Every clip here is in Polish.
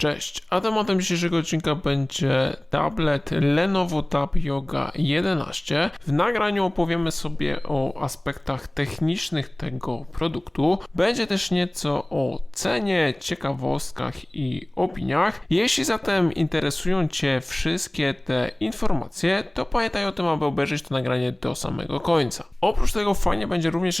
Cześć, a tematem dzisiejszego odcinka będzie tablet Lenovo Tab Yoga 11. W nagraniu opowiemy sobie o aspektach technicznych tego produktu. Będzie też nieco o cenie, ciekawostkach i opiniach. Jeśli zatem interesują Cię wszystkie te informacje, to pamiętaj o tym, aby obejrzeć to nagranie do samego końca. Oprócz tego fajnie będzie również,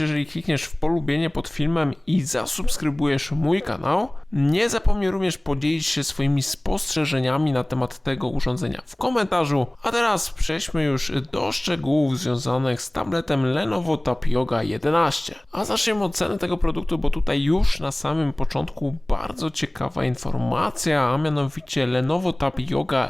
jeżeli klikniesz w polubienie pod filmem i zasubskrybujesz mój kanał. Nie zapomnij również podzielić się swoimi spostrzeżeniami na temat tego urządzenia w komentarzu. A teraz przejdźmy już do szczegółów związanych z tabletem Lenovo Tab Yoga 11. A zaczniemy od ceny tego produktu, bo tutaj już na samym początku bardzo ciekawa informacja, a mianowicie Lenovo Tab Yoga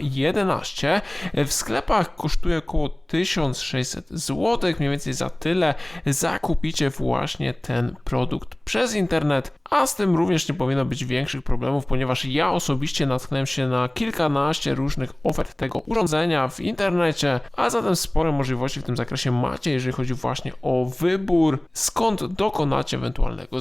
11 w sklepach kosztuje około 1600 zł, mniej więcej za tyle zakupicie właśnie ten produkt przez internet, a z tym również nie powinno być większych problemów, ponieważ ja osobiście natknąłem się na kilkanaście różnych ofert tego urządzenia w internecie, a zatem spore możliwości w tym zakresie macie, jeżeli chodzi właśnie o wybór, skąd dokonacie ewentualnego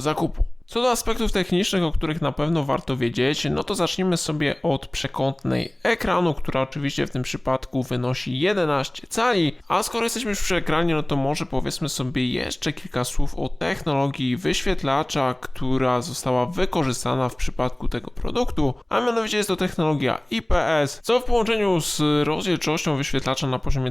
zakupu. Co do aspektów technicznych, o których na pewno warto wiedzieć, no to zacznijmy sobie od przekątnej ekranu, która oczywiście w tym przypadku wynosi 11 cali, a skoro jesteśmy już przy ekranie, no to może powiedzmy sobie jeszcze kilka słów o technologii wyświetlacza, która została wykorzystana w przypadku tego produktu, a mianowicie jest to technologia IPS, co w połączeniu z rozdzielczością wyświetlacza na poziomie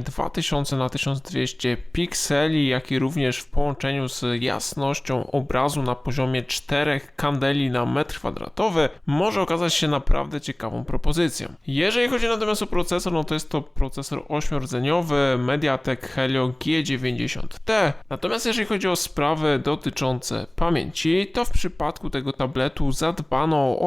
2000 na 1200 pikseli, jak i również w połączeniu z jasnością obrazu na poziomie 4 kandeli na metr kwadratowy może okazać się naprawdę ciekawą propozycją. Jeżeli chodzi natomiast o procesor, no to jest to procesor 8-rdzeniowy Mediatek Helio G90T. Natomiast jeżeli chodzi o sprawy dotyczące pamięci, to w przypadku tego tabletu zadbano o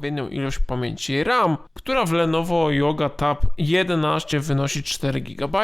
odpowiednią ilość pamięci RAM, która w Lenovo Yoga Tab 11 wynosi 4 GB,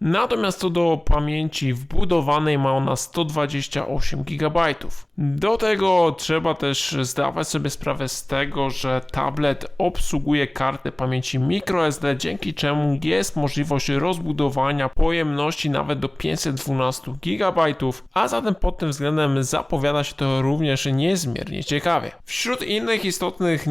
natomiast co do pamięci wbudowanej ma ona 128 GB. Do tego trzeba też zdawać sobie sprawę z tego, że tablet obsługuje kartę pamięci microSD, dzięki czemu jest możliwość rozbudowania pojemności nawet do 512 GB, a zatem pod tym względem zapowiada się to również niezmiernie ciekawie. Wśród innych istotnych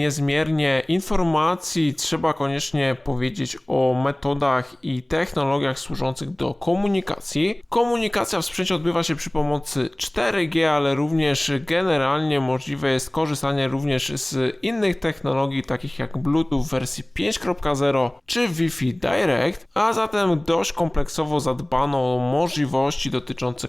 niezmiernie informacji trzeba koniecznie powiedzieć o metodach i technologiach służących do komunikacji. Komunikacja w sprzęcie odbywa się przy pomocy 4G, ale również generalnie możliwe jest korzystanie również z innych technologii takich jak Bluetooth w wersji 5.0 czy Wi-Fi Direct, a zatem dość kompleksowo zadbano o możliwości dotyczące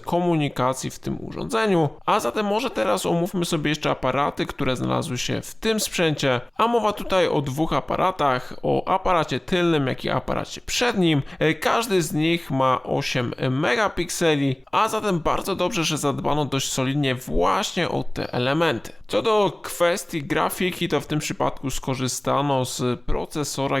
komunikacji w tym urządzeniu. A zatem może teraz omówmy sobie jeszcze aparaty, które znalazły się w tym sprzęcie, a mowa tutaj o dwóch aparatach, o aparacie tylnym, jak i aparacie przednim. Każdy z nich ma 8 megapikseli, a zatem bardzo dobrze, że zadbano dość solidnie właśnie o te elementy. Co do kwestii grafiki, to w tym przypadku skorzystano z procesora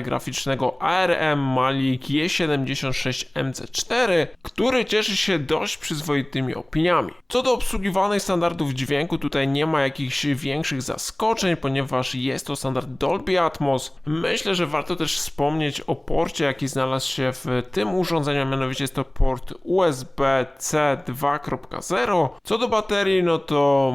graficznego ARM Mali G76MC4, który cieszy się dość przyzwoitymi opiniami. Co do obsługiwanych standardów dźwięku, tutaj nie ma jakichś większych zaskoczeń, ponieważ jest to standard Dolby Atmos. Myślę, że warto też wspomnieć o porcie, jaki znalazł się w tym urządzeniu, mianowicie jest to port USB-C 2.0. Co do baterii, no to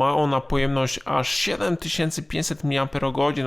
ma ona pojemność aż 7500 mAh,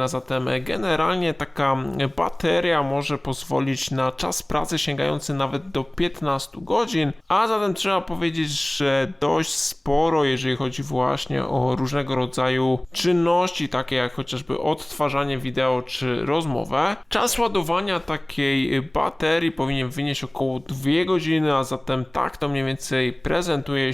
a zatem generalnie taka bateria może pozwolić na czas pracy sięgający nawet do 15 godzin, a zatem trzeba powiedzieć, że dość sporo, jeżeli chodzi właśnie o różnego rodzaju czynności, takie jak chociażby odtwarzanie wideo czy rozmowę. Czas ładowania takiej baterii powinien wynieść około 2 godziny, a zatem tak to mniej więcej prezentuje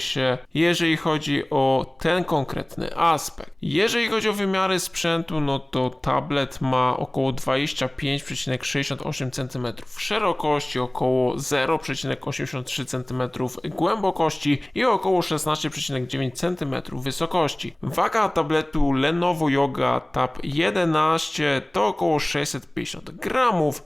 się, jeżeli chodzi o ten konkretny aspekt. Jeżeli chodzi o wymiary sprzętu, no to tablet ma około 25,68 cm szerokości, około 0,83 cm głębokości i około 16,9 cm wysokości. Waga tabletu Lenovo Yoga Tab 11 to około 650 gramów,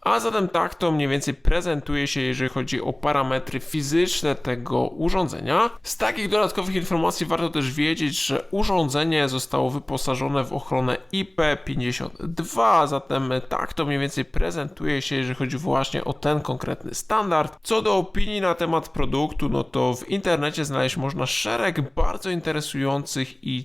a zatem tak to mniej więcej prezentuje się, jeżeli chodzi o parametry fizyczne tego urządzenia. Z takich dodatkowych informacji warto też wiedzieć, że urządzenie zostało wyposażone w ochronę IP52, zatem tak to mniej więcej prezentuje się, jeżeli chodzi właśnie o ten konkretny standard. Co do opinii na temat produktu, no to w internecie znaleźć można szereg bardzo interesujących i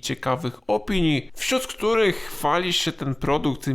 ciekawych opinii, wśród których chwali się ten produkt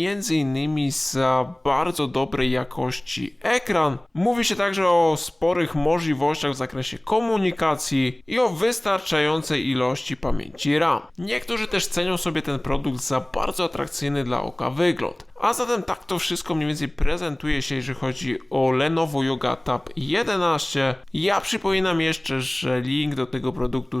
innymi za bardzo dobrej jakości ekran. Mówi się także o sporych możliwościach w zakresie komunikacji i o wystarczającej ilości pamięci RAM. Niektórzy też cenią sobie ten produkt za bardzo atrakcyjny dla oka wygląd. A zatem tak to wszystko mniej więcej prezentuje się, jeżeli chodzi o Lenovo Yoga Tab 11. Ja przypominam jeszcze, że link do tego produktu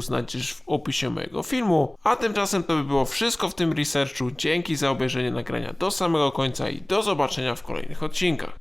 znajdziesz w opisie mojego filmu. A tymczasem to by było wszystko w tym researchu. Dzięki za obejrzenie nagrania do samego końca i do zobaczenia w kolejnych odcinkach.